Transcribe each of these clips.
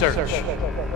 search,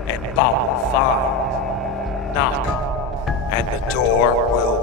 and Bob will find. Knock, and the door will